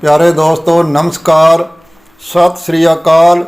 ਪਿਆਰੇ ਦੋਸਤੋ, ਨਮਸਕਾਰ। ਸਤਿ ਸ੍ਰੀ ਅਕਾਲ।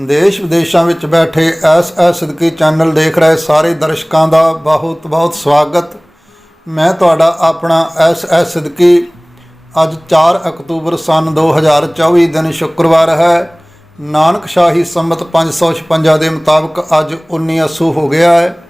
ਦੇਸ਼ ਵਿਦੇਸ਼ਾਂ ਵਿੱਚ ਬੈਠੇ ਐਸ ਐਸ ਸਿੱਧਕੀ ਚੈਨਲ ਦੇਖ ਰਹੇ ਸਾਰੇ ਦਰਸ਼ਕਾਂ ਦਾ ਬਹੁਤ ਬਹੁਤ ਸਵਾਗਤ। ਮੈਂ ਤੁਹਾਡਾ ਆਪਣਾ ਐਸ ਐਸ ਸਿੱਧਕੀ ਅੱਜ 4 ਅਕਤੂਬਰ ਸਨ 2024 ਦਿਨ ਸ਼ੁੱਕਰਵਾਰ ਹੈ। ਨਾਨਕ ਸ਼ਾਹੀ ਸੰਮਤ 556 ਦੇ ਮੁਤਾਬਕ ਅੱਜ 19 ਅਸੂ ਹੋ ਗਿਆ ਹੈ।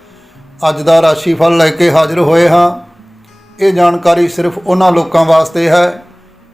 ਅੱਜ ਦਾ ਰਾਸ਼ੀਫਲ ਲੈ ਕੇ ਹਾਜ਼ਰ ਹੋਏ ਹਾਂ। ਇਹ ਜਾਣਕਾਰੀ ਸਿਰਫ ਉਹਨਾਂ ਲੋਕਾਂ ਵਾਸਤੇ ਹੈ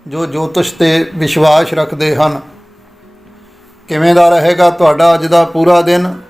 ਜੋ ਜੋਤਿਸ਼ ਤੇ ਵਿਸ਼ਵਾਸ ਰੱਖਦੇ ਹਨ। ਕਿਵੇਂ ਦਾ ਰਹੇਗਾ ਤੁਹਾਡਾ ਅੱਜ ਦਾ ਪੂਰਾ ਦਿਨ?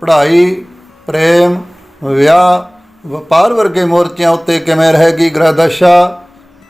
ਪੜ੍ਹਾਈ, ਪ੍ਰੇਮ, ਵਿਆਹ, ਵਪਾਰ ਵਰਗੇ ਮੋਰਚਿਆਂ ਉੱਤੇ ਕਿਵੇਂ ਰਹੇਗੀ ਗ੍ਰਹਿ ਦਸ਼ਾ?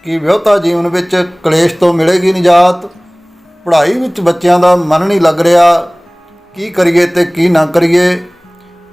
ਕੀ ਵਿਆਹਤਾ ਜੀਵਨ ਵਿੱਚ ਕਲੇਸ਼ ਤੋਂ ਮਿਲੇਗੀ ਨਿਜਾਤ? ਪੜ੍ਹਾਈ ਵਿੱਚ ਬੱਚਿਆਂ ਦਾ ਮਨ ਨਹੀਂ ਲੱਗ ਰਿਹਾ। ਕੀ ਕਰੀਏ ਤੇ ਕੀ ਨਾ ਕਰੀਏ?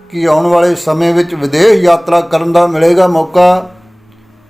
ਕੀ ਆਉਣ ਵਾਲੇ ਸਮੇਂ ਵਿੱਚ ਵਿਦੇਸ਼ ਯਾਤਰਾ ਕਰਨ ਦਾ ਮਿਲੇਗਾ ਮੌਕਾ?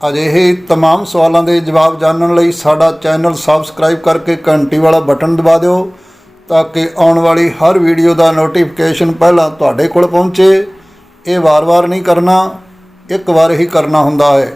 ਅਜਿਹੇ तमाम ਸਵਾਲਾਂ ਦੇ ਜਵਾਬ ਜਾਣਨ ਲਈ ਸਾਡਾ ਚੈਨਲ ਸਬਸਕ੍ਰਾਈਬ ਕਰਕੇ ਘੰਟੀ ਵਾਲਾ ਬਟਨ ਦਬਾ ਦਿਓ ਤਾਂ ਕਿ ਆਉਣ ਵਾਲੀ ਹਰ ਵੀਡੀਓ ਦਾ ਨੋਟੀਫਿਕੇਸ਼ਨ ਪਹਿਲਾਂ ਤੁਹਾਡੇ ਕੋਲ ਪਹੁੰਚੇ ਇਹ ਵਾਰ-ਵਾਰ ਨਹੀਂ ਕਰਨਾ ਇੱਕ ਵਾਰ ਹੀ ਕਰਨਾ ਹੁੰਦਾ ਹੈ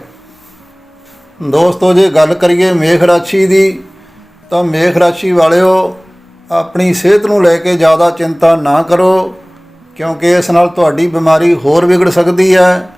ਦੋਸਤੋ ਜੇ ਗੱਲ ਕਰੀਏ ਮੇਖ ਰਾਸ਼ੀ ਦੀ ਤਾਂ ਮੇਖ ਰਾਸ਼ੀ ਵਾਲਿਓ ਆਪਣੀ ਸਿਹਤ ਨੂੰ ਲੈ ਕੇ ਜ਼ਿਆਦਾ ਚਿੰਤਾ ਨਾ ਕਰੋ ਕਿਉਂਕਿ ਇਸ ਨਾਲ ਤੁਹਾਡੀ ਬਿਮਾਰੀ ਹੋਰ ਵਿਗੜ ਸਕਦੀ ਹੈ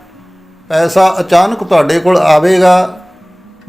ਪੈਸਾ ਅਚਾਨਕ ਤੁਹਾਡੇ ਕੋਲ ਆਵੇਗਾ,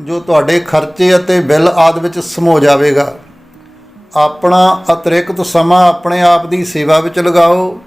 ਜੋ ਤੁਹਾਡੇ ਖਰਚੇ ਅਤੇ ਬਿੱਲ ਆਦਿ ਵਿੱਚ ਸਮੋ ਜਾਵੇਗਾ। ਆਪਣਾ ਅਤਿਰਿਕਤ ਸਮਾਂ ਆਪਣੇ ਆਪ ਦੀ ਸੇਵਾ ਵਿੱਚ ਲਗਾਓ।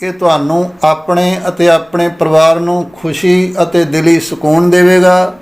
ਇਹ ਤੁਹਾਨੂੰ ਆਪਣੇ ਅਤੇ ਆਪਣੇ ਪਰਿਵਾਰ ਨੂੰ ਖੁਸ਼ੀ ਅਤੇ ਦਿਲੀ ਸਕੂਨ ਦੇਵੇਗਾ।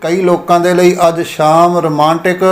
ਕਈ ਲੋਕਾਂ ਦੇ ਲਈ ਅੱਜ ਸ਼ਾਮ ਰੋਮਾਂਟਿਕ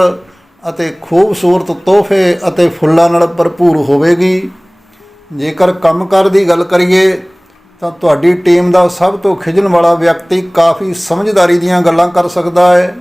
ਅਤੇ ਖੂਬਸੂਰਤ ਤੋਹਫੇ ਅਤੇ ਫੁੱਲਾਂ ਨਾਲ ਭਰਪੂਰ ਹੋਵੇਗੀ। ਜੇਕਰ ਕੰਮਕਾਰ ਦੀ ਗੱਲ ਕਰੀਏ ਤਾਂ ਤੁਹਾਡੀ ਟੀਮ ਦਾ ਸਭ ਤੋਂ ਖਿਜਣ ਵਾਲਾ ਵਿਅਕਤੀ ਕਾਫੀ ਸਮਝਦਾਰੀ ਦੀਆਂ ਗੱਲਾਂ ਕਰ ਸਕਦਾ ਹੈ।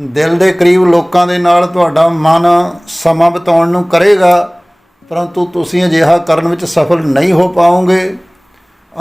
ਦਿਲ ਦੇ ਕਰੀਬ ਲੋਕਾਂ ਦੇ ਨਾਲ ਤੁਹਾਡਾ ਮਨ ਸਮਾਂ ਬਿਤਾਉਣ ਨੂੰ ਕਰੇਗਾ, ਪਰੰਤੂ ਤੁਸੀਂ ਅਜਿਹਾ ਕਰਨ ਵਿੱਚ ਸਫਲ ਨਹੀਂ ਹੋ ਪਾਓਗੇ।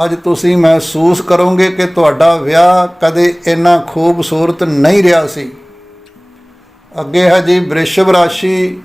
ਅੱਜ ਤੁਸੀਂ ਮਹਿਸੂਸ ਕਰੋਗੇ ਕਿ ਤੁਹਾਡਾ ਵਿਆਹ ਕਦੇ ਇੰਨਾ ਖੂਬਸੂਰਤ ਨਹੀਂ ਰਿਹਾ ਸੀ। ਅੱਗੇ ਹੈ ਜੀ ਬ੍ਰਿਸ਼ਭ ਰਾਸ਼ੀ।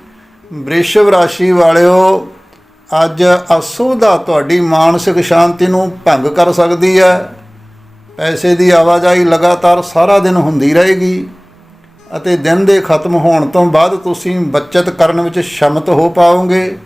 ਬ੍ਰਿਸ਼ਭ ਰਾਸ਼ੀ ਵਾਲਿਓ ਅੱਜ ਅਸੁਵਿਧਾ ਤੁਹਾਡੀ ਮਾਨਸਿਕ ਸ਼ਾਂਤੀ ਨੂੰ ਭੰਗ ਕਰ ਸਕਦੀ ਹੈ। ਪੈਸੇ ਦੀ ਆਵਾਜਾਈ ਲਗਾਤਾਰ ਸਾਰਾ ਦਿਨ ਹੁੰਦੀ ਰਹੇਗੀ ਅਤੇ ਦਿਨ ਦੇ ਖਤਮ ਹੋਣ ਤੋਂ ਬਾਅਦ ਤੁਸੀਂ ਬਚਤ ਕਰਨ ਵਿੱਚ ਸ਼ਮਤ ਹੋ ਪਾਓਗੇ।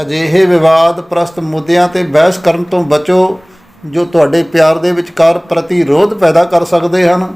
ਅਜਿਹੇ ਵਿਵਾਦ ਪ੍ਰਸਤ ਮੁੱਦਿਆਂ ਤੇ ਬਹਿਸ ਕਰਨ ਤੋਂ ਬਚੋ ਜੋ ਤੁਹਾਡੇ ਪਿਆਰ ਦੇ ਵਿਚਕਾਰ ਪ੍ਰਤੀਰੋਧ ਪੈਦਾ ਕਰ ਸਕਦੇ ਹਨ।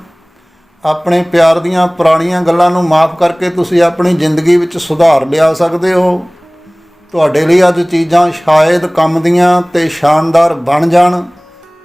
ਆਪਣੇ ਪਿਆਰ ਦੀਆਂ ਪੁਰਾਣੀਆਂ ਗੱਲਾਂ ਨੂੰ ਮਾਫ ਕਰਕੇ ਤੁਸੀਂ ਆਪਣੀ ਜ਼ਿੰਦਗੀ ਵਿੱਚ ਸੁਧਾਰ ਲਿਆ ਸਕਦੇ ਹੋ। ਤੁਹਾਡੇ ਲਈ ਅੱਜ ਚੀਜ਼ਾਂ ਸ਼ਾਇਦ ਕੰਮ ਦੀਆਂ ਤੇ ਸ਼ਾਨਦਾਰ ਬਣ ਜਾਣ।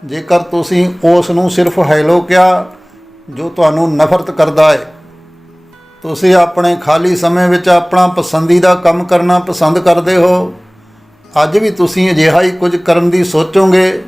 ਜੇਕਰ ਤੁਸੀਂ ਉਸ ਨੂੰ ਸਿਰਫ ਹੈਲੋ ਕਿਹਾ, ਜੋ ਤੁਹਾਨੂੰ ਨਫ਼ਰਤ ਕਰਦਾ ਹੈ। ਤੁਸੀਂ ਆਪਣੇ ਖਾਲੀ ਸਮੇਂ ਵਿੱਚ ਆਪਣਾ ਪਸੰਦੀਦਾ ਕੰਮ ਕਰਨਾ ਪਸੰਦ ਕਰਦੇ ਹੋ। ਅੱਜ ਵੀ ਤੁਸੀਂ ਅਜਿਹਾ ਹੀ ਕੁਝ ਕਰਨ ਦੀ ਸੋਚੋਗੇ,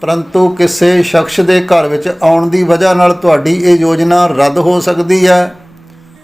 ਪਰੰਤੂ ਕਿਸੇ ਸ਼ਖਸ ਦੇ ਘਰ ਵਿੱਚ ਆਉਣ ਦੀ ਵਜ੍ਹਾ ਨਾਲ ਤੁਹਾਡੀ ਇਹ ਯੋਜਨਾ ਰੱਦ ਹੋ ਸਕਦੀ ਹੈ।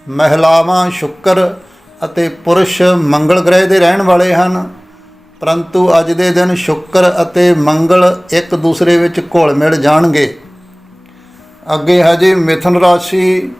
ਮਹਿਲਾਵਾਂ ਸ਼ੁੱਕਰ ਅਤੇ ਪੁਰਸ਼ ਮੰਗਲ ਗ੍ਰਹਿ ਦੇ ਰਹਿਣ ਵਾਲੇ ਹਨ। ਪਰੰਤੂ ਅੱਜ ਦੇ ਦਿਨ ਸ਼ੁੱਕਰ ਅਤੇ ਮੰਗਲ ਇੱਕ ਦੂਸਰੇ ਵਿੱਚ ਘੁਲ ਮਿਲ ਜਾਣਗੇ। ਅੱਗੇ ਹਜੇ ਜੀ ਮਿਥੁਨ ਰਾਸ਼ੀ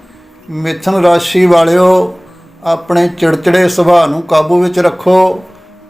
ਮਿਥੁਨ ਰਾਸ਼ੀ ਵਾਲਿਓ, ਆਪਣੇ ਚਿੜਚਿੜੇ ਸੁਭਾਅ ਨੂੰ ਕਾਬੂ ਵਿੱਚ ਰੱਖੋ।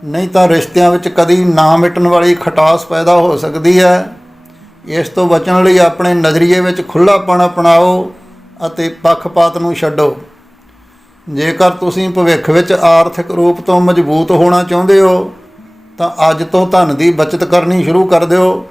ਨਹੀਂ ਤਾਂ ਰਿਸ਼ਤਿਆਂ ਵਿੱਚ ਕਦੀ ਨਾ ਮਿਟਣ ਵਾਲੀ ਖਟਾਸ ਪੈਦਾ ਹੋ ਸਕਦੀ ਹੈ। ਇਸ ਤੋਂ ਬਚਣ ਲਈ ਆਪਣੇ ਨਜ਼ਰੀਏ ਵਿੱਚ ਖੁੱਲ੍ਹਾਪਣ ਅਪਣਾਓ ਅਤੇ ਪੱਖਪਾਤ ਨੂੰ ਛੱਡੋ। ਜੇਕਰ ਤੁਸੀਂ ਭਵਿੱਖ ਵਿੱਚ ਆਰਥਿਕ ਰੂਪ ਤੋਂ ਮਜ਼ਬੂਤ ਹੋਣਾ ਚਾਹੁੰਦੇ ਹੋ, ਤਾਂ ਅੱਜ ਤੋਂ ਧਨ ਦੀ ਬਚਤ ਕਰਨੀ ਸ਼ੁਰੂ ਕਰ ਦਿਓ।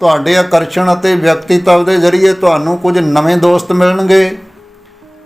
ਤੁਹਾਡੇ ਆਕਰਸ਼ਣ ਅਤੇ ਵਿਅਕਤੀਤਵ ਦੇ ਜ਼ਰੀਏ ਤੁਹਾਨੂੰ ਕੁਝ ਨਵੇਂ ਦੋਸਤ ਮਿਲਣਗੇ।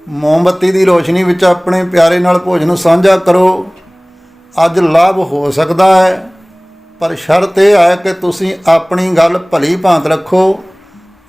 ਮੋਮਬੱਤੀ ਦੀ ਰੋਸ਼ਨੀ ਵਿੱਚ ਆਪਣੇ ਪਿਆਰੇ ਨਾਲ ਭੋਜਨ ਸਾਂਝਾ ਕਰੋ। ਅੱਜ ਲਾਭ ਹੋ ਸਕਦਾ ਹੈ, ਪਰ ਸ਼ਰਤ ਇਹ ਹੈ ਕਿ ਤੁਸੀਂ ਆਪਣੀ ਗੱਲ ਭਲੀ ਭਾਂਤ ਰੱਖੋ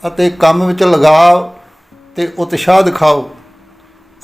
ਅਤੇ ਕੰਮ ਵਿੱਚ ਲਗਾਓ ਤੇ ਉਤਸ਼ਾਹ ਦਿਖਾਓ।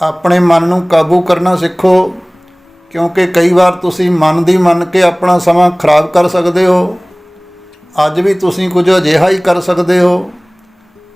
ਆਪਣੇ ਮਨ ਨੂੰ ਕਾਬੂ ਕਰਨਾ ਸਿੱਖੋ, ਕਿਉਂਕਿ ਕਈ ਵਾਰ ਤੁਸੀਂ ਮਨ ਦੀ ਮੰਨ ਕੇ ਆਪਣਾ ਸਮਾਂ ਖਰਾਬ ਕਰ ਸਕਦੇ ਹੋ। ਅੱਜ ਵੀ ਤੁਸੀਂ ਕੁਝ ਅਜਿਹਾ ਹੀ ਕਰ ਸਕਦੇ ਹੋ।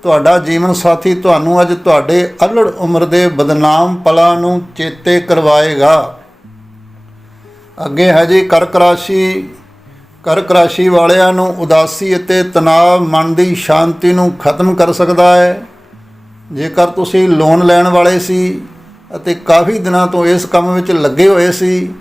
ਤੁਹਾਡਾ ਜੀਵਨ ਸਾਥੀ ਤੁਹਾਨੂੰ ਅੱਜ ਤੁਹਾਡੇ ਅਲੜ ਉਮਰ ਦੇ ਬਦਨਾਮ ਪਲਾਂ ਨੂੰ ਚੇਤੇ ਕਰਵਾਏਗਾ। ਅੱਗੇ ਹੈ ਜੀ ਕਰਕ ਰਾਸ਼ੀ। ਕਰਕ ਰਾਸ਼ੀ ਵਾਲਿਆਂ ਨੂੰ ਉਦਾਸੀ ਅਤੇ ਤਣਾਅ ਮਨ ਦੀ ਸ਼ਾਂਤੀ ਨੂੰ ਖਤਮ ਕਰ ਸਕਦਾ ਹੈ। ਜੇਕਰ ਤੁਸੀਂ ਲੋਨ ਲੈਣ ਵਾਲੇ ਸੀ ਅਤੇ ਕਾਫੀ ਦਿਨਾਂ ਤੋਂ ਇਸ ਕੰਮ ਵਿੱਚ ਲੱਗੇ ਹੋਏ ਸੀ,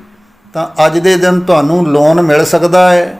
ਤਾਂ ਅੱਜ ਦੇ ਦਿਨ ਤੁਹਾਨੂੰ ਲੋਨ ਮਿਲ ਸਕਦਾ ਹੈ।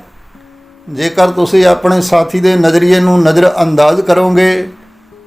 ਜੇਕਰ ਤੁਸੀਂ ਆਪਣੇ ਸਾਥੀ ਦੇ ਨਜ਼ਰੀਏ ਨੂੰ ਨਜ਼ਰ ਅੰਦਾਜ਼ ਕਰੋਗੇ,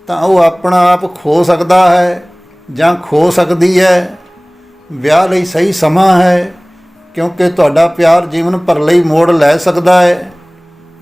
ਤਾਂ ਉਹ ਆਪਣਾ ਆਪ ਖੋ ਸਕਦਾ ਹੈ ਜਾਂ ਖੋ ਸਕਦੀ ਹੈ। ਵਿਆਹ ਲਈ ਸਹੀ ਸਮਾਂ ਹੈ, ਕਿਉਂਕਿ ਤੁਹਾਡਾ ਪਿਆਰ ਜੀਵਨ ਭਰ ਲਈ ਮੋੜ ਲੈ ਸਕਦਾ ਹੈ।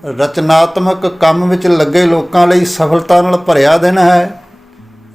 ਰਚਨਾਤਮਕ ਕੰਮ ਵਿੱਚ ਲੱਗੇ ਲੋਕਾਂ ਲਈ ਸਫਲਤਾ ਨਾਲ ਭਰਿਆ ਦਿਨ ਹੈ।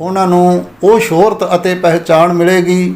ਉਹਨਾਂ ਨੂੰ ਉਹ ਸ਼ੋਹਰਤ ਅਤੇ ਪਹਿਚਾਣ ਮਿਲੇਗੀ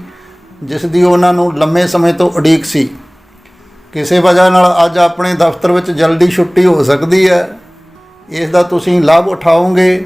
ਜਿਸ ਦੀ ਉਹਨਾਂ ਨੂੰ ਲੰਮੇ ਸਮੇਂ ਤੋਂ ਉਡੀਕ ਸੀ। ਕਿਸੇ ਵਜ੍ਹਾ ਨਾਲ ਅੱਜ ਆਪਣੇ ਦਫ਼ਤਰ ਵਿੱਚ ਜਲਦੀ ਛੁੱਟੀ ਹੋ ਸਕਦੀ ਹੈ। ਇਸ ਦਾ ਤੁਸੀਂ ਲਾਭ ਉਠਾਓਗੇ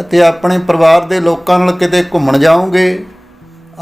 ਅਤੇ ਆਪਣੇ ਪਰਿਵਾਰ ਦੇ ਲੋਕਾਂ ਨਾਲ ਕਿਤੇ ਘੁੰਮਣ ਜਾਓਗੇ।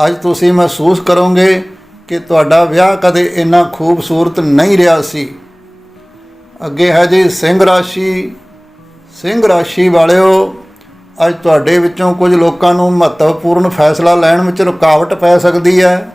ਅੱਜ ਤੁਸੀਂ ਮਹਿਸੂਸ ਕਰੋਗੇ ਕਿ ਤੁਹਾਡਾ ਵਿਆਹ ਕਦੇ ਇੰਨਾ ਖੂਬਸੂਰਤ ਨਹੀਂ ਰਿਹਾ ਸੀ। ਅੱਗੇ ਹੈ ਜੀ ਸਿੰਘ ਰਾਸ਼ੀ। ਸਿੰਘ ਰਾਸ਼ੀ ਵਾਲਿਓ ਅੱਜ ਤੁਹਾਡੇ ਵਿੱਚੋਂ ਕੁਝ ਲੋਕਾਂ ਨੂੰ ਮਹੱਤਵਪੂਰਨ ਫੈਸਲਾ ਲੈਣ ਵਿੱਚ ਰੁਕਾਵਟ ਪੈ ਸਕਦੀ ਹੈ।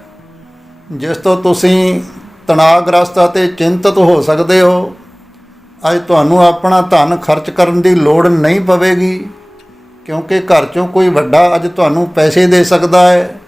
ਜਿਸ ਤੋਂ ਤੁਸੀਂ ਤਣਾਅਗ੍ਰਸਤ ਅਤੇ ਚਿੰਤਤ ਹੋ ਸਕਦੇ ਹੋ। ਅੱਜ ਤੁਹਾਨੂੰ ਆਪਣਾ ਧਨ ਖਰਚ ਕਰਨ ਦੀ ਲੋੜ ਨਹੀਂ ਪਵੇਗੀ, ਕਿਉਂਕਿ ਘਰ ਚੋਂ ਕੋਈ ਵੱਡਾ ਅੱਜ ਤੁਹਾਨੂੰ ਪੈਸੇ ਦੇ ਸਕਦਾ ਹੈ।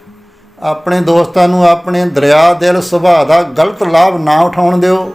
ਆਪਣੇ ਦੋਸਤਾਂ ਨੂੰ ਆਪਣੇ ਦਰਿਆ ਦਿਲ ਸੁਭਾਅ ਦਾ ਗਲਤ ਲਾਭ ਨਾ ਉਠਾਉਣ ਦਿਓ।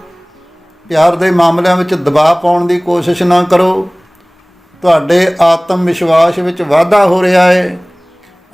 ਪਿਆਰ ਦੇ ਮਾਮਲਿਆਂ ਵਿੱਚ ਦਬਾਅ ਪਾਉਣ ਦੀ ਕੋਸ਼ਿਸ਼ ਨਾ ਕਰੋ। ਤੁਹਾਡੇ ਆਤਮ ਵਿਸ਼ਵਾਸ ਵਿੱਚ ਵਾਧਾ ਹੋ ਰਿਹਾ ਹੈ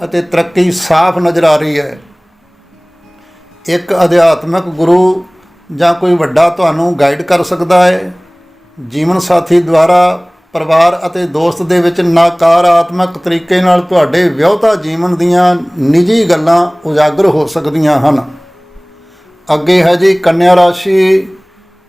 ਅਤੇ ਤਰੱਕੀ ਸਾਫ਼ ਨਜ਼ਰ ਆ ਰਹੀ ਹੈ। ਇੱਕ ਅਧਿਆਤਮਿਕ ਗੁਰੂ ਜਾਂ ਕੋਈ ਵੱਡਾ ਤੁਹਾਨੂੰ ਗਾਈਡ ਕਰ ਸਕਦਾ ਹੈ। ਜੀਵਨ ਸਾਥੀ ਦੁਆਰਾ ਪਰਿਵਾਰ ਅਤੇ ਦੋਸਤ ਦੇ ਵਿੱਚ ਨਕਾਰਾਤਮਕ ਤਰੀਕੇ ਨਾਲ ਤੁਹਾਡੇ ਵਿਆਹਤਾ ਜੀਵਨ ਦੀਆਂ ਨਿੱਜੀ ਗੱਲਾਂ ਉਜਾਗਰ ਹੋ ਸਕਦੀਆਂ ਹਨ। ਅੱਗੇ ਹੈ ਜੀ ਕੰਨਿਆ ਰਾਸ਼ੀ।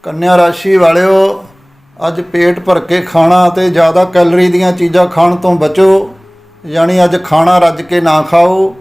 ਕੰਨਿਆ ਰਾਸ਼ੀ ਵਾਲਿਓ ਅੱਜ ਪੇਟ ਭਰ ਕੇ ਖਾਣਾ ਅਤੇ ਜ਼ਿਆਦਾ ਕੈਲਰੀ ਦੀਆਂ ਚੀਜ਼ਾਂ ਖਾਣ ਤੋਂ ਬਚੋ, ਯਾਨੀ ਅੱਜ ਖਾਣਾ ਰੱਜ ਕੇ ਨਾ ਖਾਓ।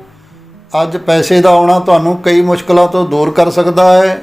ਅੱਜ ਪੈਸੇ ਦਾ ਆਉਣਾ ਤੁਹਾਨੂੰ ਕਈ ਮੁਸ਼ਕਲਾਂ ਤੋਂ ਦੂਰ ਕਰ ਸਕਦਾ ਹੈ।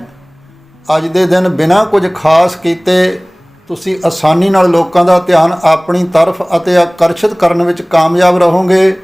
ਅੱਜ ਦੇ ਦਿਨ ਬਿਨਾਂ ਕੁਝ ਖਾਸ ਕੀਤੇ ਤੁਸੀਂ ਆਸਾਨੀ ਨਾਲ ਲੋਕਾਂ ਦਾ ਧਿਆਨ ਆਪਣੀ ਤਰਫ ਅਤੇ ਆਕਰਸ਼ਿਤ ਕਰਨ ਵਿੱਚ ਕਾਮਯਾਬ ਰਹੋਗੇ।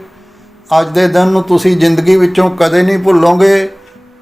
ਅੱਜ ਦੇ ਦਿਨ ਨੂੰ ਤੁਸੀਂ ਜ਼ਿੰਦਗੀ ਵਿੱਚੋਂ ਕਦੇ ਨਹੀਂ ਭੁੱਲੋਗੇ।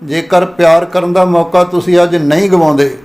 ਜੇਕਰ ਪਿਆਰ ਕਰਨ ਦਾ ਮੌਕਾ ਤੁਸੀਂ ਅੱਜ ਨਹੀਂ ਗਵਾਉਂਦੇ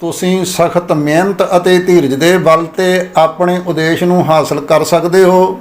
ਤੁਸੀਂ ਸਖਤ ਮਿਹਨਤ ਅਤੇ ਧੀਰਜ ਦੇ ਬਲ ਤੇ ਆਪਣੇ ਉਦੇਸ਼ ਨੂੰ ਹਾਸਲ ਕਰ ਸਕਦੇ ਹੋ।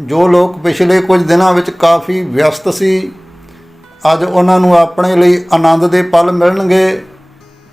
ਜੋ ਲੋਕ ਪਿਛਲੇ ਕੁਝ ਦਿਨਾਂ ਵਿੱਚ ਕਾਫੀ ਵਿਅਸਤ ਸੀ, ਅੱਜ ਉਹਨਾਂ ਨੂੰ ਆਪਣੇ ਲਈ ਆਨੰਦ ਦੇ ਪਲ ਮਿਲਣਗੇ।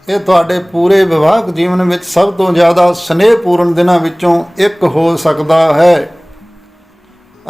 ਇਹ ਤੁਹਾਡੇ ਪੂਰੇ ਵਿਵਾਹਕ ਜੀਵਨ ਵਿੱਚ ਸਭ ਤੋਂ ਜ਼ਿਆਦਾ ਸਨੇਹਪੂਰਨ ਦਿਨਾਂ ਵਿੱਚੋਂ ਇੱਕ ਹੋ ਸਕਦਾ ਹੈ।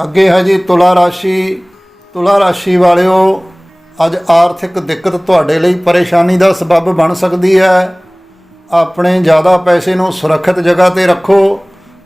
ਅੱਗੇ ਹੈ ਜੀ ਤੁਲਾ ਰਾਸ਼ੀ। ਤੁਲਾ ਰਾਸ਼ੀ ਵਾਲਿਓ, ਅੱਜ ਆਰਥਿਕ ਦਿੱਕਤ ਤੁਹਾਡੇ ਲਈ ਪਰੇਸ਼ਾਨੀ ਦਾ ਸਬਬ ਬਣ ਸਕਦੀ ਹੈ। ਆਪਣੇ ਜ਼ਿਆਦਾ ਪੈਸੇ ਨੂੰ ਸੁਰੱਖਿਅਤ ਜਗ੍ਹਾ ਤੇ ਰੱਖੋ,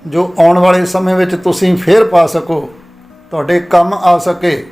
ਜੋ ਆਉਣ ਵਾਲੇ ਸਮੇਂ ਵਿੱਚ ਤੁਸੀਂ ਫੇਰ ਪਾ ਸਕੋ। ਤੁਹਾਡੇ ਕੰਮ ਆ ਸਕੇ।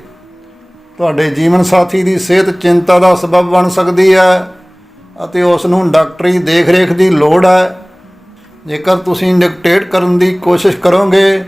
ਤੁਹਾਡੇ ਜੀਵਨ ਸਾਥੀ ਦੀ ਸਿਹਤ ਚਿੰਤਾ ਦਾ ਸਬਬ ਬਣ ਸਕਦੀ ਹੈ ਅਤੇ ਉਸ ਨੂੰ ਡਾਕਟਰੀ ਦੇਖਰੇਖ ਦੀ ਲੋੜ ਹੈ। ਜੇਕਰ ਤੁਸੀਂ ਡਿਕਟੇਟ ਕਰਨ ਦੀ ਕੋਸ਼ਿਸ਼ ਕਰੋਗੇ,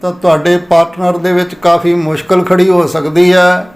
ਤਾਂ ਤੁਹਾਡੇ ਪਾਰਟਨਰ ਦੇ ਵਿੱਚ ਕਾਫੀ ਮੁਸ਼ਕਲ ਖੜੀ ਹੋ ਸਕਦੀ ਹੈ।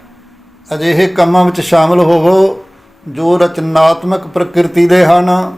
ਅਜਿਹੇ ਕੰਮਾਂ ਵਿੱਚ ਸ਼ਾਮਲ ਹੋਵੋ, ਜੋ ਰਚਨਾਤਮਕ ਪ੍ਰਕਿਰਤੀ ਦੇ ਹਨ।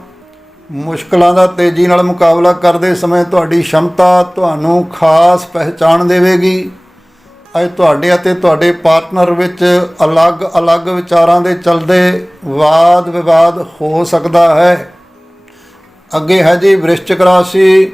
ਮੁਸ਼ਕਲਾਂ ਦਾ ਤੇਜ਼ੀ ਨਾਲ ਮੁਕਾਬਲਾ ਕਰਦੇ ਸਮੇਂ ਤੁਹਾਡੀ ਸ਼ਮਤਾ ਤੁਹਾਨੂੰ ਖਾਸ ਪਹਿਚਾਣ ਦੇਵੇਗੀ। ਅੱਜ ਤੁਹਾਡੇ ਅਤੇ ਤੁਹਾਡੇ ਪਾਰਟਨਰ ਵਿੱਚ ਅਲੱਗ-ਅਲੱਗ ਵਿਚਾਰਾਂ ਦੇ ਚਲਦੇ ਵਾਦ ਵਿਵਾਦ ਹੋ ਸਕਦਾ ਹੈ। ਅੱਗੇ ਹੈ ਜੀ ਵ੍ਰਿਸ਼ਚਿਕ ਰਾਸ਼ੀ।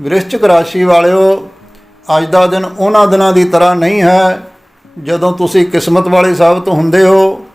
ਵ੍ਰਿਸ਼ਚਿਕ ਰਾਸ਼ੀ ਵਾਲਿਓ, ਅੱਜ ਦਾ ਦਿਨ ਉਹਨਾਂ ਦਿਨਾਂ ਦੀ ਤਰ੍ਹਾਂ ਨਹੀਂ ਹੈ ਜਦੋਂ ਤੁਸੀਂ ਕਿਸਮਤ ਵਾਲੇ ਸਾਬਤ ਹੁੰਦੇ ਹੋ।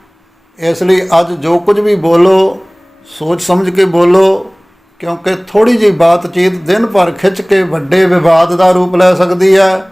ਇਸ ਲਈ ਅੱਜ ਜੋ ਕੁਝ ਵੀ ਬੋਲੋ, ਸੋਚ ਸਮਝ ਕੇ ਬੋਲੋ ਕਿਉਂਕਿ ਥੋੜੀ ਜਿਹੀ ਬਾਤਚੀਤ ਦਿਨ ਭਰ ਖਿੱਚ ਕੇ ਵੱਡੇ ਵਿਵਾਦ ਦਾ ਰੂਪ ਲੈ ਸਕਦੀ ਹੈ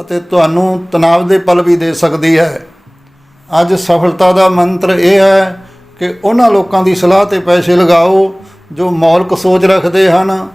ਅਤੇ ਤੁਹਾਨੂੰ ਤਣਾਅ ਦੇ ਪਲ ਵੀ ਦੇ ਸਕਦੀ ਹੈ। ਅੱਜ ਸਫਲਤਾ ਦਾ ਮੰਤਰ ਇਹ ਹੈ ਕਿ ਉਹਨਾਂ ਲੋਕਾਂ ਦੀ ਸਲਾਹ ਤੇ ਪੈਸੇ ਲਗਾਓ ਜੋ ਮੌਲਿਕ ਸੋਚ ਰੱਖਦੇ ਹਨ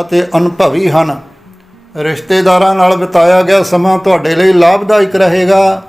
ਅਤੇ ਅਨੁਭਵੀ ਹਨ। ਰਿਸ਼ਤੇਦਾਰਾਂ ਨਾਲ ਬਿਤਾਇਆ ਗਿਆ ਸਮਾਂ ਤੁਹਾਡੇ ਲਈ ਲਾਭਦਾਇਕ ਰਹੇਗਾ।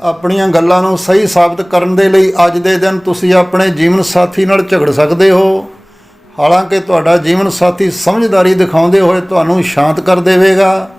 ਆਪਣੀਆਂ ਗੱਲਾਂ ਨੂੰ ਸਹੀ ਸਾਬਤ ਕਰਨ ਦੇ ਲਈ ਅੱਜ ਦੇ ਦਿਨ ਤੁਸੀਂ ਆਪਣੇ ਜੀਵਨ ਸਾਥੀ ਨਾਲ ਝਗੜ ਸਕਦੇ ਹੋ। ਹਾਲਾਂਕਿ ਤੁਹਾਡਾ ਜੀਵਨ ਸਾਥੀ ਸਮਝਦਾਰੀ ਦਿਖਾਉਂਦੇ ਹੋਏ ਤੁਹਾਨੂੰ ਸ਼ਾਂਤ ਕਰ ਦੇਵੇਗਾ।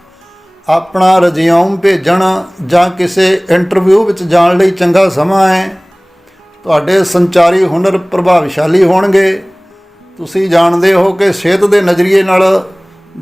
ਆਪਣਾ ਰਜਿਊਮ ਭੇਜਣ ਜਾਂ ਕਿਸੇ ਇੰਟਰਵਿਊ ਵਿੱਚ ਜਾਣ ਲਈ ਚੰਗਾ ਸਮਾਂ ਹੈ। ਤੁਹਾਡੇ ਸੰਚਾਰੀ ਹੁਨਰ ਪ੍ਰਭਾਵਸ਼ਾਲੀ ਹੋਣਗੇ। ਤੁਸੀਂ ਜਾਣਦੇ ਹੋ ਕਿ ਸਿਹਤ ਦੇ ਨਜ਼ਰੀਏ ਨਾਲ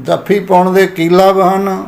ਜੱਫੀ ਪਾਉਣ ਦੇ ਕੀ ਲਾਭ ਹਨ।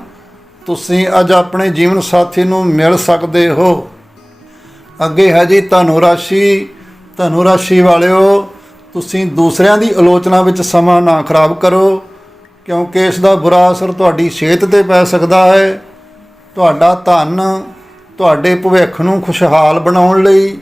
ਤੁਸੀਂ ਅੱਜ ਆਪਣੇ ਜੀਵਨ ਸਾਥੀ ਨੂੰ ਮਿਲ ਸਕਦੇ ਹੋ। ਅੱਗੇ ਹੈ ਜੀ ਧਨੁ ਰਾਸ਼ੀ। ਧਨੁ ਰਾਸ਼ੀ ਵਾਲਿਓ ਤੁਸੀਂ ਦੂਸਰਿਆਂ ਦੀ ਆਲੋਚਨਾ ਵਿੱਚ ਸਮਾਂ ਨਾ ਖਰਾਬ ਕਰੋ, ਕਿਉਂਕਿ ਇਸ ਦਾ ਬੁਰਾ ਅਸਰ ਤੁਹਾਡੀ ਸਿਹਤ ਤੇ ਪੈ ਸਕਦਾ ਹੈ। ਤੁਹਾਡਾ ਧਨ ਤੁਹਾਡੇ ਭਵਿੱਖ ਨੂੰ ਖੁਸ਼ਹਾਲ ਬਣਾਉਣ ਲਈ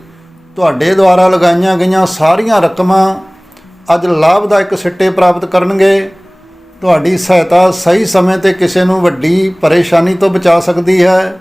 ਤੁਹਾਡੇ ਦੁਆਰਾ ਲਗਾਈਆਂ ਗਈਆਂ ਸਾਰੀਆਂ ਰਕਮਾਂ ਅੱਜ ਲਾਭਦਾਇਕ ਸਿੱਟੇ ਪ੍ਰਾਪਤ ਕਰਨਗੇ। ਤੁਹਾਡੀ ਸਹਾਇਤਾ ਸਹੀ ਸਮੇਂ ਤੇ ਕਿਸੇ ਨੂੰ ਵੱਡੀ ਪਰੇਸ਼ਾਨੀ ਤੋਂ ਬਚਾ ਸਕਦੀ ਹੈ।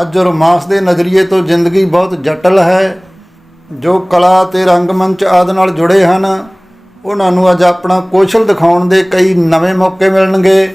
ਅੱਜ ਰੋਮਾਂਸ ਦੇ ਨਜ਼ਰੀਏ ਤੋਂ ਜ਼ਿੰਦਗੀ ਬਹੁਤ ਜਟਲ ਹੈ। ਜੋ ਕਲਾ ਤੇ ਰੰਗਮੰਚ ਆਦਿ ਨਾਲ ਜੁੜੇ ਹਨ, ਉਹਨਾਂ ਨੂੰ ਅੱਜ ਆਪਣਾ ਕੌਸ਼ਲ ਦਿਖਾਉਣ ਦੇ ਕਈ ਨਵੇਂ ਮੌਕੇ ਮਿਲਣਗੇ।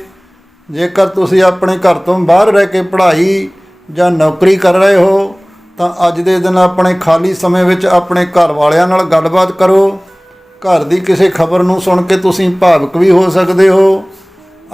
ਜੇਕਰ ਤੁਸੀਂ ਆਪਣੇ ਘਰ ਤੋਂ ਬਾਹਰ ਰਹਿ ਕੇ ਪੜ੍ਹਾਈ ਜਾਂ ਨੌਕਰੀ ਕਰ ਰਹੇ ਹੋ, ਤਾਂ ਅੱਜ ਦੇ ਦਿਨ ਆਪਣੇ ਖਾਲੀ ਸਮੇਂ ਵਿੱਚ ਆਪਣੇ ਘਰ ਵਾਲਿਆਂ ਨਾਲ ਗੱਲਬਾਤ ਕਰੋ। ਘਰ ਦੀ ਕਿਸੇ ਖਬਰ ਨੂੰ ਸੁਣ ਕੇ ਤੁਸੀਂ ਭਾਵਕ ਵੀ ਹੋ ਸਕਦੇ ਹੋ।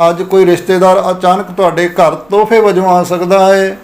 ਅੱਜ ਕੋਈ ਰਿਸ਼ਤੇਦਾਰ ਅਚਾਨਕ ਤੁਹਾਡੇ ਘਰ ਤੋਹਫੇ ਵਜੋਂ ਆ ਸਕਦਾ ਹੈ।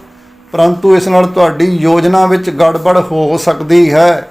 ਪਰੰਤੂ ਇਸ ਨਾਲ ਤੁਹਾਡੀ ਯੋਜਨਾ ਵਿੱਚ ਗੜਬੜ ਹੋ ਸਕਦੀ ਹੈ।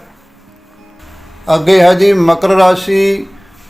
ਅੱਗੇ ਹੈ ਜੀ, ਮਕਰ ਰਾਸ਼ੀ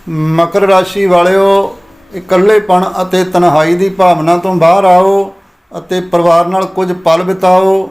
ਮਕਰ ਰਾਸ਼ੀ ਵਾਲਿਓ, ਇਕੱਲੇਪਣ ਅਤੇ ਤਨਹਾਈ ਦੀ ਭਾਵਨਾ ਤੋਂ ਬਾਹਰ ਆਓ ਅਤੇ ਪਰਿਵਾਰ ਨਾਲ ਕੁਝ ਪਲ ਬਿਤਾਓ।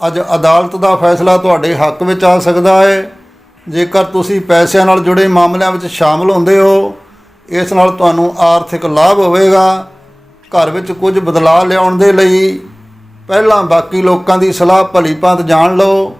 ਅੱਜ ਅਦਾਲਤ ਦਾ ਫੈਸਲਾ ਤੁਹਾਡੇ ਹੱਕ ਵਿੱਚ ਆ ਸਕਦਾ ਹੈ। ਜੇਕਰ ਤੁਸੀਂ ਪੈਸਿਆਂ ਨਾਲ ਜੁੜੇ ਮਾਮਲਿਆਂ ਵਿੱਚ ਸ਼ਾਮਲ ਹੁੰਦੇ ਹੋ, ਇਸ ਨਾਲ ਤੁਹਾਨੂੰ ਆਰਥਿਕ ਲਾਭ ਹੋਵੇਗਾ। ਘਰ ਵਿੱਚ ਕੁਝ ਬਦਲਾਅ ਲਿਆਉਣ ਦੇ ਲਈ ਪਹਿਲਾਂ ਬਾਕੀ ਲੋਕਾਂ ਦੀ ਸਲਾਹ ਭਲੀ ਭਾਂਤ ਜਾਣ ਲਓ।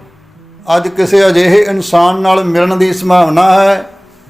ਅੱਜ ਕਿਸੇ ਅਜਿਹੇ ਇਨਸਾਨ ਨਾਲ ਮਿਲਣ ਦੀ ਸੰਭਾਵਨਾ ਹੈ,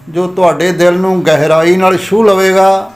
ਜੋ ਤੁਹਾਡੇ ਦਿਲ ਨੂੰ ਗਹਿਰਾਈ ਨਾਲ ਛੂਹ ਲਵੇਗਾ।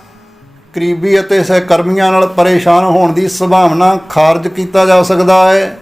ਕਰੀਬੀ ਅਤੇ ਸਹਿਕਰਮੀਆਂ ਨਾਲ ਪਰੇਸ਼ਾਨ ਹੋਣ ਦੀ ਸੰਭਾਵਨਾ ਖਾਰਜ ਕੀਤਾ ਜਾ ਸਕਦਾ ਹੈ।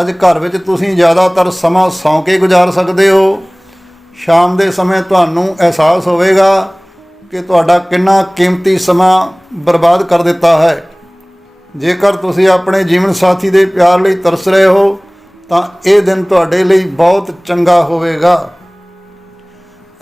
ਅੱਜ ਘਰ ਵਿੱਚ ਤੁਸੀਂ ਜ਼ਿਆਦਾਤਰ ਸਮਾਂ ਸੌਂ ਕੇ ਗੁਜ਼ਾਰ ਸਕਦੇ ਹੋ। ਸ਼ਾਮ ਦੇ ਸਮੇਂ ਤੁਹਾਨੂੰ ਅਹਿਸਾਸ ਹੋਵੇਗਾ ਕਿ ਤੁਹਾਡਾ ਕਿੰਨਾ ਕੀਮਤੀ ਸਮਾਂ ਬਰਬਾਦ ਕਰ ਦਿੱਤਾ ਹੈ। ਜੇਕਰ ਤੁਸੀਂ ਆਪਣੇ ਜੀਵਨ ਸਾਥੀ ਦੇ ਪਿਆਰ ਲਈ ਤਰਸ ਰਹੇ ਹੋ, ਤਾਂ ਇਹ ਦਿਨ ਤੁਹਾਡੇ ਲਈ ਬਹੁਤ ਚੰਗਾ ਹੋਵੇਗਾ।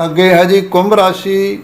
ਅੱਗੇ ਹੈ ਜੀ, ਕੁੰਭ ਰਾਸ਼ੀ।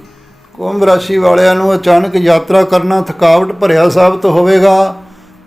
ਕੁੰਭ ਰਾਸ਼ੀ ਵਾਲਿਆਂ ਨੂੰ ਅਚਾਨਕ ਯਾਤਰਾ ਕਰਨਾ ਥਕਾਵਟ ਭਰਿਆ ਸਾਬਤ ਹੋਵੇਗਾ।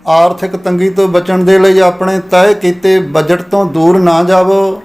ਆਰਥਿਕ ਤੰਗੀ ਤੋਂ ਬਚਣ ਦੇ ਲਈ ਆਪਣੇ ਤੈਅ ਕੀਤੇ ਬਜਟ ਤੋਂ ਦੂਰ ਨਾ ਜਾਵੋ।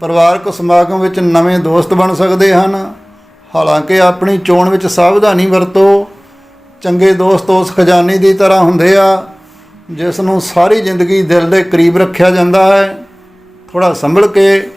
ਪਰਿਵਾਰਕ ਸਮਾਗਮ ਵਿੱਚ ਨਵੇਂ ਦੋਸਤ ਬਣ ਸਕਦੇ ਹਨ। ਹਾਲਾਂਕਿ ਆਪਣੀ ਚੋਣ ਵਿੱਚ ਸਾਵਧਾਨੀ ਵਰਤੋ। ਚੰਗੇ ਦੋਸਤ ਉਸ ਖਜ਼ਾਨੇ ਦੀ ਤਰ੍ਹਾਂ ਹੁੰਦੇ ਆ, ਜਿਸ ਨੂੰ ਸਾਰੀ ਜ਼ਿੰਦਗੀ ਦਿਲ ਦੇ ਕਰੀਬ ਰੱਖਿਆ ਜਾਂਦਾ ਹੈ। ਥੋੜਾ ਸੰਭਲ ਕੇ,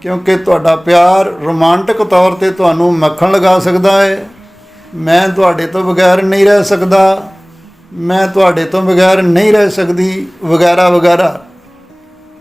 ਕਿਉਂਕਿ ਤੁਹਾਡਾ ਪਿਆਰ ਰੋਮਾਂਟਿਕ ਤੌਰ ਤੇ ਤੁਹਾਨੂੰ ਮੱਖਣ ਲਗਾ ਸਕਦਾ ਹੈ। ਮੈਂ ਤੁਹਾਡੇ ਤੋਂ ਬਗੈਰ ਨਹੀਂ ਰਹਿ ਸਕਦਾ। ਮੈਂ ਤੁਹਾਡੇ ਤੋਂ ਬਗੈਰ ਨਹੀਂ ਰਹਿ ਸਕਦੀ। ਵਗੈਰਾ ਵਗੈਰਾ।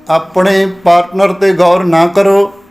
ਆਪਣੇ ਪਾਰਟਨਰ ਤੇ ਗੌਰ ਨਾ ਕਰੋ।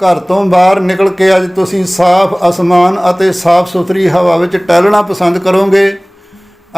ਘਰ ਤੋਂ ਬਾਹਰ ਨਿਕਲ ਕੇ ਅੱਜ ਤੁਸੀਂ ਸਾਫ਼ ਅਸਮਾਨ ਅਤੇ ਸਾਫ਼ ਸੁਥਰੀ ਹਵਾ ਵਿੱਚ ਟਹਿਲਣਾ ਪਸੰਦ ਕਰੋਗੇ,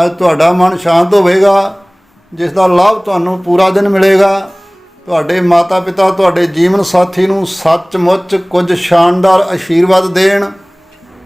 ਅੱਜ ਤੁਹਾਡਾ ਮਨ ਸ਼ਾਂਤ ਹੋਵੇਗਾ, ਜਿਸ ਦਾ ਲਾਭ ਤੁਹਾਨੂੰ ਪੂਰਾ ਦਿਨ ਮਿਲੇਗਾ। ਤੁਹਾਡੇ ਮਾਤਾ-ਪਿਤਾ, ਤੁਹਾਡੇ ਜੀਵਨ ਸਾਥੀ ਨੂੰ ਸੱਚਮੁੱਚ ਕੁਝ ਸ਼ਾਨਦਾਰ ਆਸ਼ੀਰਵਾਦ ਦੇਣ,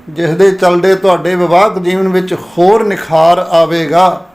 ਜਿਸ ਦੇ ਚੱਲਦੇ ਤੁਹਾਡੇ ਵਿਵਾਹਕ ਜੀਵਨ ਵਿੱਚ ਹੋਰ ਨਿਖਾਰ ਆਵੇਗਾ।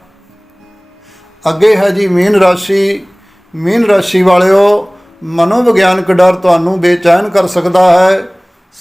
ਅੱਗੇ ਹੈ ਜੀ ਮੀਨ ਰਾਸ਼ੀ। ਮੀਨ ਰਾਸ਼ੀ ਵਾਲਿਓ ਮਨੋਵਿਗਿਆਨਕ ਡਰ ਤੁਹਾਨੂੰ ਬੇਚੈਨ ਕਰ ਸਕਦਾ ਹੈ।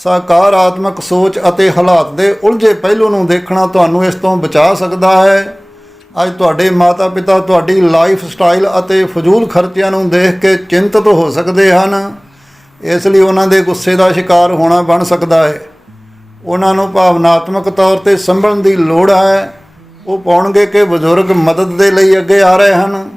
ਸਕਾਰਾਤਮਕ ਸੋਚ ਅਤੇ ਹਾਲਾਤ ਦੇ ਉਲਝੇ ਪਹਿਲੂ ਨੂੰ ਦੇਖਣਾ ਤੁਹਾਨੂੰ ਇਸ ਤੋਂ ਬਚਾ ਸਕਦਾ ਹੈ। ਅੱਜ ਤੁਹਾਡੇ ਮਾਤਾ-ਪਿਤਾ ਤੁਹਾਡੀ ਲਾਈਫ ਸਟਾਈਲ ਅਤੇ ਫਜ਼ੂਲ ਖਰਚਿਆਂ ਨੂੰ ਦੇਖ ਕੇ ਚਿੰਤਤ ਹੋ ਸਕਦੇ ਹਨ। ਇਸ ਲਈ ਉਹਨਾਂ ਦੇ ਗੁੱਸੇ ਦਾ ਸ਼ਿਕਾਰ ਹੋਣਾ ਬਣ ਸਕਦਾ ਹੈ। ਉਹਨਾਂ ਨੂੰ ਭਾਵਨਾਤਮਕ ਤੌਰ ਤੇ ਸੰਭਲਣ ਦੀ ਲੋੜ ਹੈ। ਉਹ ਪਾਉਣਗੇ ਕਿ ਬਜ਼ੁਰਗ ਮਦਦ ਦੇ ਲਈ ਅੱਗੇ ਆ ਰਹੇ ਹਨ।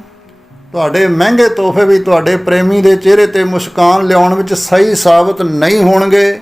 ਤੁਹਾਡੇ ਮਹਿੰਗੇ ਤੋਹਫੇ ਵੀ ਤੁਹਾਡੇ ਪ੍ਰੇਮੀ ਦੇ ਚਿਹਰੇ ਤੇ ਮੁਸਕਾਨ ਲਿਆਉਣ ਵਿੱਚ ਸਹੀ ਸਾਬਤ ਨਹੀਂ ਹੋਣਗੇ,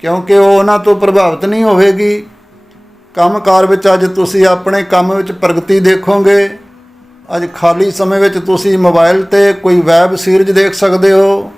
ਕਿਉਂਕਿ ਉਹ ਉਹਨਾਂ ਤੋਂ ਪ੍ਰਭਾਵਿਤ ਨਹੀਂ ਹੋਵੇਗੀ। ਕੰਮਕਾਰ ਵਿੱਚ ਅੱਜ ਤੁਸੀਂ ਆਪਣੇ ਕੰਮ ਵਿੱਚ ਪ੍ਰਗਤੀ ਦੇਖੋਗੇ। ਅੱਜ ਖਾਲੀ ਸਮੇਂ ਵਿੱਚ ਤੁਸੀਂ ਮੋਬਾਈਲ ਤੇ ਕੋਈ ਵੈਬ ਸੀਰੀਜ਼ ਦੇਖ ਸਕਦੇ ਹੋ।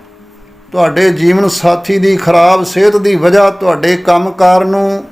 ਤੁਹਾਡੇ ਜੀਵਨ ਸਾਥੀ ਦੀ ਖਰਾਬ ਸਿਹਤ ਦੀ ਵਜ੍ਹਾ ਤੁਹਾਡੇ ਕੰਮਕਾਰ ਨੂੰ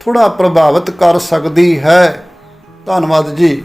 ਥੋੜਾ ਪ੍ਰਭਾਵਿਤ ਕਰ ਸਕਦੀ ਹੈ। ਧੰਨਵਾਦ ਜੀ।